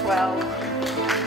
12.